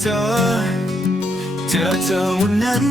เธอ เจอเธอวันนั้น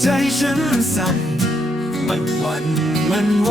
ใจฉันสั่นมันหวันมันไหว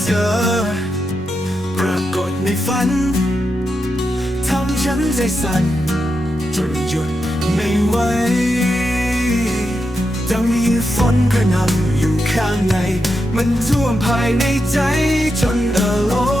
เธอ ปรากฏในฝันทำฉันใจสั่นจนหยุดไม่ไหวจะมีฝนกระหน่ำอยู่ข้างใน มันท่วมภายในใจจนเออลม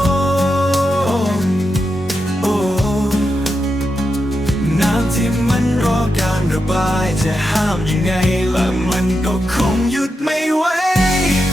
รระบายจะห้ามยังไงและมันก็คงหยุดไม่ไหว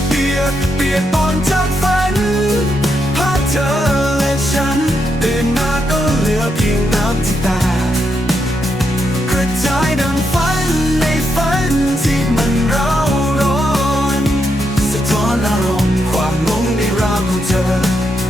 เปียกเปียกตอนจากฝันภาเธอและฉันตื่นมาก็เหลือเพียงน้ำที่ตากระจายดังฝันในฝันที่มันเร่าร้อนสะท้อนอารมณ์ความงงในราวของเธอ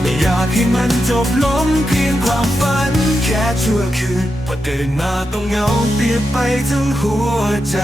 ไม่อยากให้มันจบลงเพียงความฝัน ค่ชั่วคืนพอตื่นมาต้องเหงาเปลี่ยนไปทั้งหัวใจ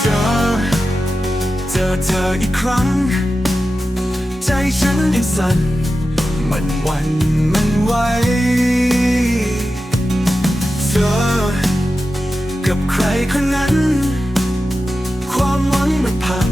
เจอเจอเธออีกครั้ง ใจฉันยังสั่น มันวันมันไหวเธอกับใครคนนั้น ความหวังมันพัง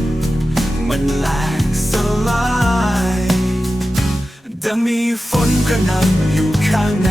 มันแหลกังมีฝนกระหน่ำอยู่ข้างใน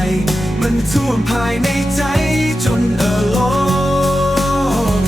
มันท่วมภายในใจจนเออโลม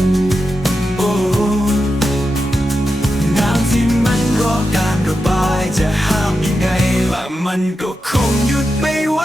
โอ้น้ำที่มันรอการระบายจะห้ามยังไงและมันก็คงหยุดไม่ไหว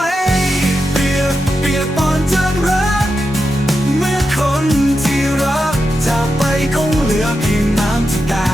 เปียกเปียกตอนเธอรัก เมื่อคนที่รักจากไปคงเหลือเพียงน้ำที่ตา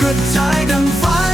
กระจายดังฝันควา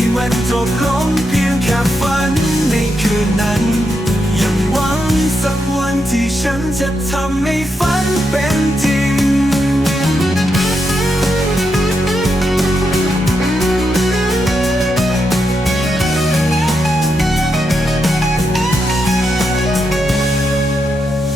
ให้มันจบลงเพียงแค่ฝันในคืนนั้น ยังหวังสักวันที่ฉันจะทำให้ฝันเป็นจริง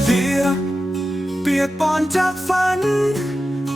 เปียกเปียกปอนจากฝัน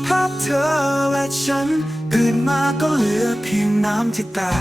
ภาพเธอและฉัน ตื่นมาก็เหลือเพียงน้ำที่ตา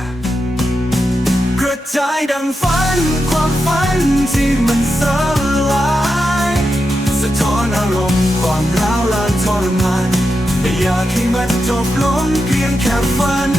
กระจายดังฝัน ความฝันที่มันสลายสะท้อนอารมณ์ความร้าวรานทรมานไม่อยากให้มันจบลงเพียงแค่ฝัน